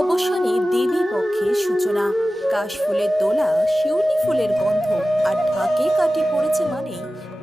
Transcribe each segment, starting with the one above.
অবসানে দেবী পক্ষের সূচনা। কাশফুলের দোলা, শিউলি ফুলের গন্ধ আর ঢাকে কাটি পড়েছে মানে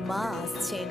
মা আসছেন।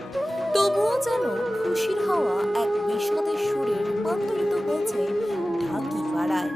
তবুও যেন খুশির হওয়া এক বিষাদের সুরে রূপান্তরিত হয়েছে ঢাকি পাড়ায়।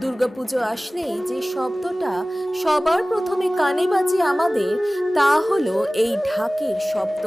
দুর্গাপুজো আসলেই যে শব্দটা সবার প্রথমে কানে বাজে আমাদের, তা হলো এই ঢাকের শব্দ।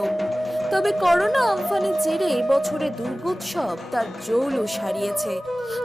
তবে করোনা আমফানের জেরে বছরে দুর্গোৎসব তার জৌলুস হারিয়েছে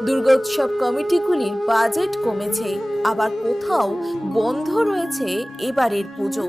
দুর্গোৎসব কমিটিগুলির বাজেট কমেছে আবার কোথাও বন্ধ রয়েছে এবারের পুজো।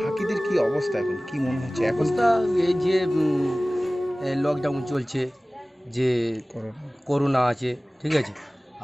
ঢাকিদের কি অবস্থা এখন? কি মনে হচ্ছে এখন? অবস্থা এই যে লকডাউন চলছে যে করোনা। করোনা আছে ঠিক আছে?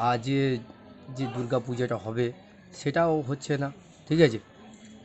আর যে যে দুর্গা পূজাটা হবে সেটাও হচ্ছে না ঠিক আছে?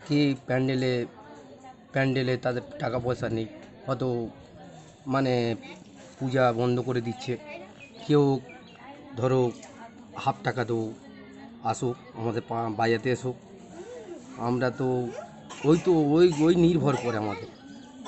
কি প্যান্ডেলে প্যান্ডেলে তাদের টাকা পয়সা নেই হয়তো মানে পূজা বন্ধ করে দিচ্ছে। কেউ ধরো হাফ টাকা দেবো আসুক আমাদের বাজাতে এসো। আমরা তো, ওই তো, ওই ওই নির্ভর করে আমাদের।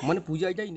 মানে পূজাটাই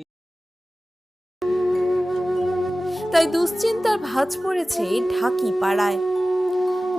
তাই দুশ্চিন্তার ভাঁজ পড়েছে ঢাকি পাড়ায়।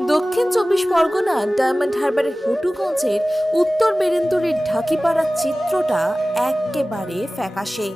দক্ষিণ চব্বিশ পরগনা ডায়মন্ড হারবারের হটুগঞ্জের উত্তর বেরেন্দুরের ঢাকিপাড়ার চিত্রটা একেবারে ফ্যাকাশে।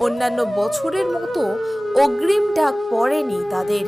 অন্যান্য বছরের মতো অগ্রিম ডাক পড়েনি তাদের।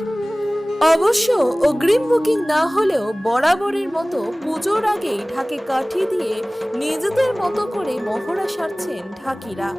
অবশ্য অগ্রিম বুকিং না হলেও বরাবরের মতো পুজোর আগেই ঢাকে কাঠি দিয়ে নিজেদের মতো করে মহড়া সারছেন ঢাকিরা।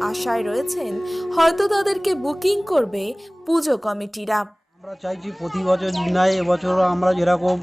আশায় রয়েছেন হয়তো তাদেরকে বুকিং করবে পুজো কমিটিরা। আমরা চাইছি প্রতি বছর নাই এবছর আমরা যেরকম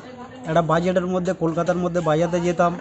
একটা বাজেটের মধ্যে, কলকাতার মধ্যে বাজাতে যেতাম,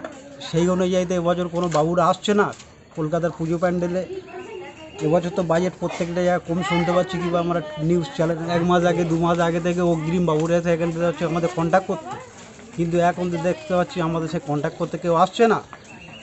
সেই অনুযায়ীতে এবছর কোনো বাবুরা আসছে না কলকাতার পুজো প্যান্ডেলে। এবছর তো বাজেট প্রত্যেকটা জায়গায় কম শুনতে পাচ্ছি কিংবা আমরা নিউজ চ্যানেল এক মাস আগে, দু মাস আগে থেকে অগ্রিম বাবুরা এসে এখান থেকে হচ্ছে আমাদের কন্ট্যাক্ট করতে। কিন্তু এখন তো দেখতে পাচ্ছি আমাদের সে কন্ট্যাক্ট করতে কেউ আসছে না।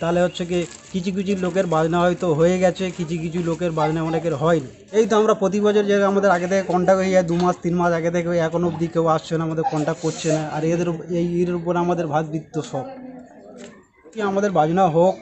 তাহলে হচ্ছে কি কিছু কিছু লোকের বাজনা হয়তো হয়ে গেছে, কিছু কিছু লোকের বাজনা অনেকের হয়নি। এই তো আমরা প্রতি বছর যে আমাদের আগে থেকে কন্ট্যাক্ট হয়ে যায়, দু মাস, তিন মাস আগে থেকে এখন অবধি কেউ আসছে না, আমাদের কন্ট্যাক্ট করছে না। আর এদের এই এর উপর আমাদের ভাত বৃত্ত সব। কি আমাদের বাজনা হোক,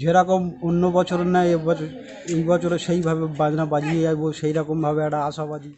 যেরকম অন্য বছর না এবছর এই বছরে সেইভাবে বাজনা বাজিয়ে যাব সেই রকমভাবে একটা আশাবাদী।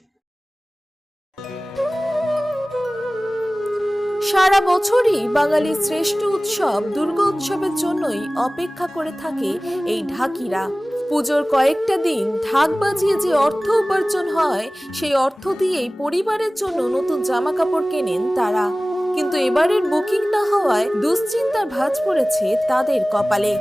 সারা বছরই বাঙালির শ্রেষ্ঠ উৎসব দুর্গা উৎসবের জন্যই অপেক্ষা করে থাকে এই ঢাকিরা। পুজোর কয়েকটা দিন ঢাক বাজিয়ে যে অর্থ উপার্জন হয়, সেই অর্থ দিয়েই পরিবারের জন্য নতুন জামা কাপড় কেনেন তারা। কিন্তু এবারের বুকিং না হওয়ায় দুশ্চিন্তার ভাঁজ পড়েছে তাদের কপালে।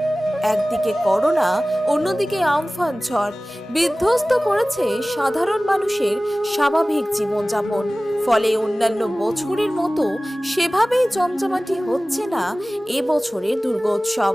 একদিকে করোনা, অন্যদিকে আমফান ঝড়। বিধ্বস্ত করেছে সাধারণ মানুষের স্বাভাবিক জীবনযাপন। ফলে অন্যান্য বছরের মতো সেভাবেই জমজমাটি হচ্ছে না এবছরের দুর্গোৎসব।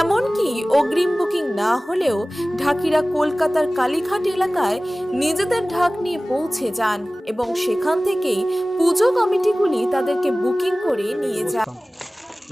এমনকি অগ্রিম বুকিং না হলেও ঢাকিরা কলকাতার কালীঘাট এলাকায় নিজেদের ঢাক নিয়ে পৌঁছে যান এবং সেখান থেকেই পুজো কমিটিগুলি তাদেরকে বুকিং করে নিয়ে যায়।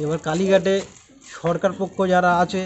এবার কালীঘাটে সরকার পক্ষ যারা আছে,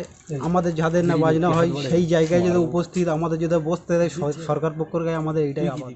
আমাদের যাদের না বাজনা হয়, সেই জায়গায় যদি উপস্থিত, আমাদের যদি বসতে দেয়, সরকার পক্ষের গায়ে আমাদের এটাই আবার।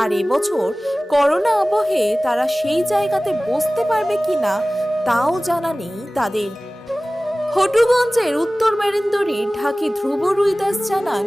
আর এবছর করোনা আবহে তারা সেই জায়গাতে বসতে পারবে কিনা তাও জানা নেই তাদের। হটুগঞ্জের উত্তর মেরেন্দরি ঢাকি ধ্রুব রুইদাস জানান,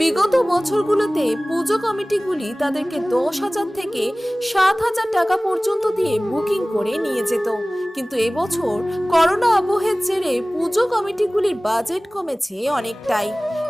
বিগত বছরগুলোতে পুজো কমিটিগুলি তাদেরকে দশ হাজার থেকে সাত হাজার টাকা পর্যন্ত দিয়ে বুকিং করে নিয়ে যেত। কিন্তু এবছর করোনা আবহের জেরে পুজো কমিটিগুলির বাজেট কমেছে অনেকটাই।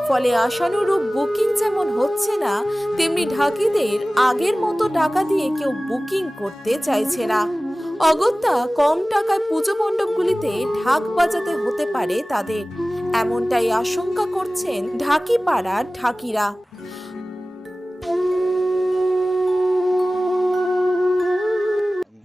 ফলে আশানুরূপ বুকিং যেমন হচ্ছে না, তেমনি ঢাকিদের আগের মতো টাকা দিয়ে কেউ বুকিং করতে চাইছে না। অগত্যা কম টাকায় পুজো মণ্ডপগুলিতে ঢাক বাজাতে হতে পারে তাদের। এমনটাই আশঙ্কা করছেন ঢাকি পাড়ার ঢাকিরা।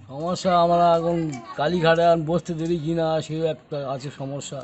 সমস্যা আমরা এখন কালীঘাটে বসতে দেরি কিনা, সেও একটা আছে সমস্যা।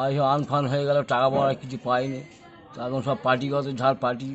আর আনফান হয়ে গেল, টাকা পয়সা কিছু পাইনি। এখন সব পার্টিগত যার পার্টি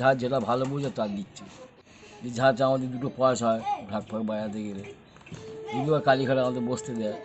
যার যেটা ভালো বুঝে তার দিচ্ছে। যে যার যা আমাদের দুটো পয়সা হয়, ঢাক ফাঁক বাজাতে গেলে। এগুলো কালীঘাটে আমাদের বসতে দেয়।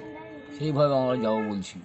সেইভাবে আমরা যাব বলছি।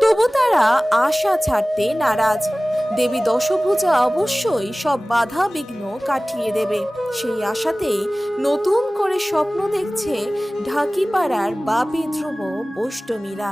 তবু তারা আশা ছাড়তে নারাজ। দেবী দশভূজা অবশ্যই সব বাধা বিঘ্ন কাটিয়ে দেবে। সেই আশাতেই নতুন করে স্বপ্ন দেখছে ঢাকিপাড়ার বাপি ধ্রুব বৈষ্টমীরা